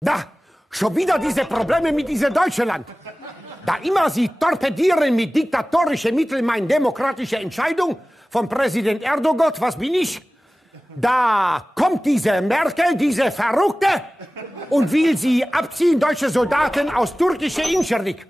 Da, schon wieder diese Probleme mit diesem Deutschland. Da immer Sie torpedieren mit diktatorischen Mitteln meine demokratische Entscheidung von Präsident Erdogan, was bin ich? Da kommt diese Merkel, diese Verrückte, und will sie abziehen, deutsche Soldaten aus türkischer Inschirlik.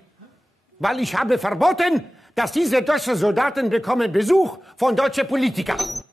Weil ich habe verboten, dass diese deutschen Soldaten bekommen Besuch von deutschen Politikern.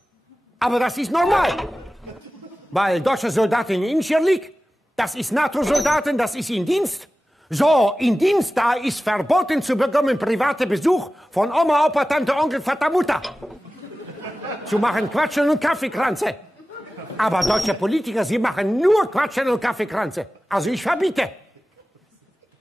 Aber das ist normal. Weil deutsche Soldaten in Inschirlik, das ist NATO-Soldaten, das ist in Dienst. So, in Dienst da ist verboten zu bekommen private Besuch von Oma, Opa, Tante, Onkel, Vater, Mutter. Zu machen Quatschen und Kaffeekranze. Aber deutsche Politiker, sie machen nur Quatschen und Kaffeekranze. Also ich verbiete.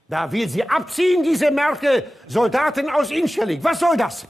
Da will sie abziehen, diese Merkel, Soldaten aus Inschelig. Was soll das?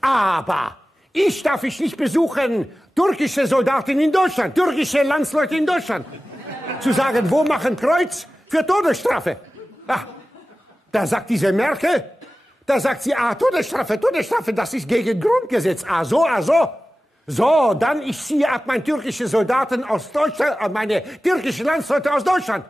Aber ich darf ich nicht besuchen, türkische Soldaten in Deutschland, türkische Landsleute in Deutschland. Zu sagen, wo machen Kreuz für Todesstrafe? Ah, da sagt diese Merkel, da sagt sie, ah, Todesstrafe, Todesstrafe, das ist gegen Grundgesetz. Ah, so, ah, so. So, dann ich ziehe ab meine türkische Soldaten aus Deutschland, äh, meine türkischen Landsleute aus Deutschland.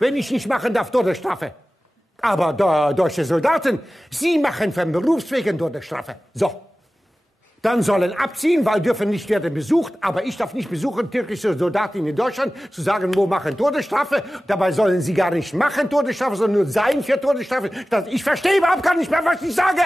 Wenn ich nicht machen darf, Todesstrafe. Aber deutsche Soldaten, sie machen vom Berufswegen Todesstrafe. So. Dann sollen abziehen, weil dürfen nicht werden besucht. Aber ich darf nicht besuchen, türkische Soldaten in Deutschland, zu sagen, wo machen Todesstrafe. Dabei sollen sie gar nicht machen Todesstrafe, sondern nur sein für Todesstrafe. Ich verstehe überhaupt gar nicht mehr, was ich sage.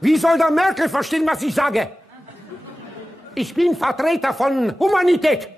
Wie soll der Merkel verstehen, was ich sage? Ich bin Vertreter von Humanität.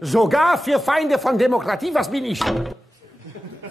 Sogar für Feinde von Demokratie, was bin ich?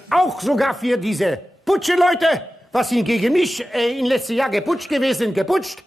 Auch sogar für diese Putsche-Leute, was sind gegen mich äh, im letzten Jahr geputscht gewesen, geputscht.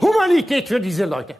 Humanität für diese Leute.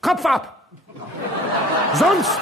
Kopf ab. Sonst,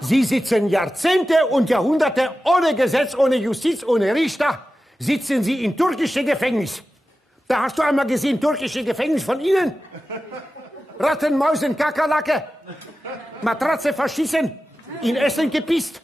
sie sitzen Jahrzehnte und Jahrhunderte ohne Gesetz, ohne Justiz, ohne Richter, sitzen sie in türkische Gefängnis. Da hast du einmal gesehen, türkische Gefängnis von Ihnen? Ratten, Mäusen, Kakerlake, Matratze verschissen, in Essen gepisst,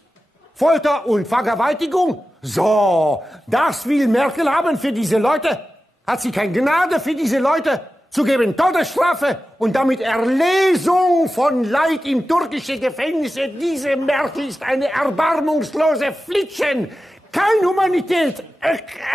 Folter und Vergewaltigung. So, das will Merkel haben für diese Leute. Hat sie keine Gnade für diese Leute? Zu geben Todesstrafe und damit Erlesung von Leid in türkische Gefängnisse. Diese Merkel ist eine erbarmungslose Flitschen. Kein Humanität.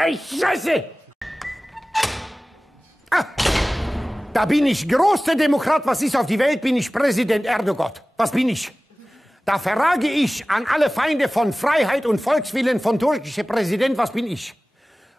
Ich, ich scheiße. Ah, da bin ich größter Demokrat, was ist auf die Welt, bin ich Präsident Erdogan. Was bin ich? Da verrage ich an alle Feinde von Freiheit und Volkswillen von türkischer Präsident, was bin ich?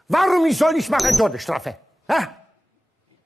Warum ich soll ich machen Todesstrafe? Ha?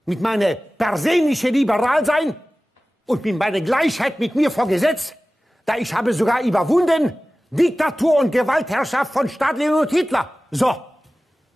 Mit meiner persönliche liberal sein und mit meiner Gleichheit mit mir vor Gesetz, da ich habe sogar überwunden Diktatur und Gewaltherrschaft von Stalin und Hitler. So,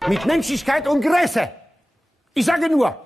mit Menschlichkeit und Größe. Ich sage nur,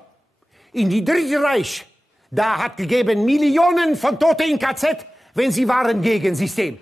in die Dritte Reich, da hat gegeben Millionen von Toten in KZ, wenn sie waren gegen System.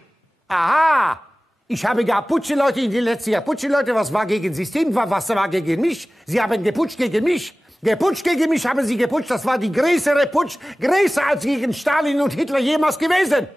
Aha, ich habe gehabt Putsche-Leute in den letzten Jahren. Putsche-Leute, was war gegen System, was war gegen mich? Sie haben geputscht gegen mich. Geputscht gegen mich haben sie geputscht. Das war die größere Putsch, größer als gegen Stalin und Hitler jemals gewesen.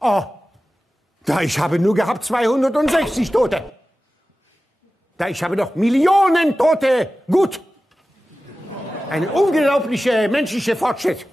Oh, da ich habe nur gehabt 260 Tote. Da ich habe noch Millionen Tote. Gut, ein unglaublicher menschlicher Fortschritt.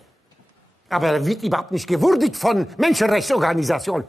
Aber er wird überhaupt nicht gewürdigt von Menschenrechtsorganisationen.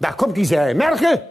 Da kommt diese Merkel,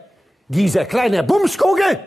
diese kleine Bumskugel,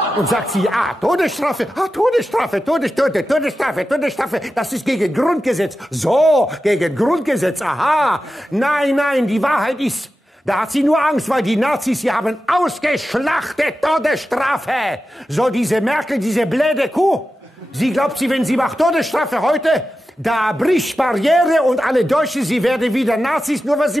und sagt sie, ah, Todesstrafe, ah, Todesstrafe, Todesstrafe, Todesstrafe, Todesstrafe, das ist gegen Grundgesetz. So, gegen Grundgesetz, aha. Nein, nein, die Wahrheit ist, da hat sie nur Angst, weil die Nazis sie haben ausgeschlachtet, Todesstrafe. So diese Merkel, diese bläde Kuh. Sie glaubt sie, wenn sie macht Todesstrafe heute, da bricht Barriere und alle Deutschen, sie werden wieder Nazis, nur weil sie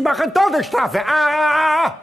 machen Todesstrafe. Ah, ah, ah.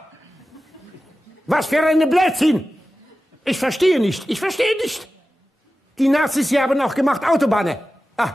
Was für eine Blödsinn. Ich verstehe nicht, ich verstehe nicht. Die Nazis, sie haben auch gemacht Autobahnen. Ah.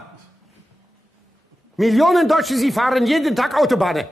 Millionen Deutsche, sie fahren jeden Tag Autobahnen.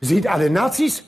Sind alle Nazis?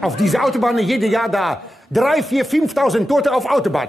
auf diese Autobahnen jedes Jahr da drei, vier, 5.000 Tote auf Autobahn.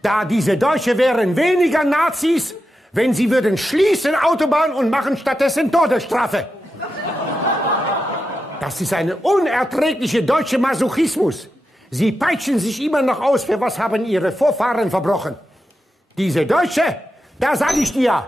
Da diese Deutsche wären weniger Nazis, wenn sie würden schließen Autobahn und machen stattdessen Todesstrafe. Das ist eine unerträgliche deutsche Masochismus. Sie peitschen sich immer noch aus, für was haben ihre Vorfahren verbrochen. Diese Deutsche, da sage ich dir,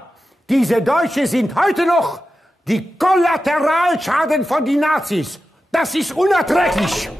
diese Deutsche sind heute noch Die Kollateralschaden von den Nazis. Das ist unerträglich.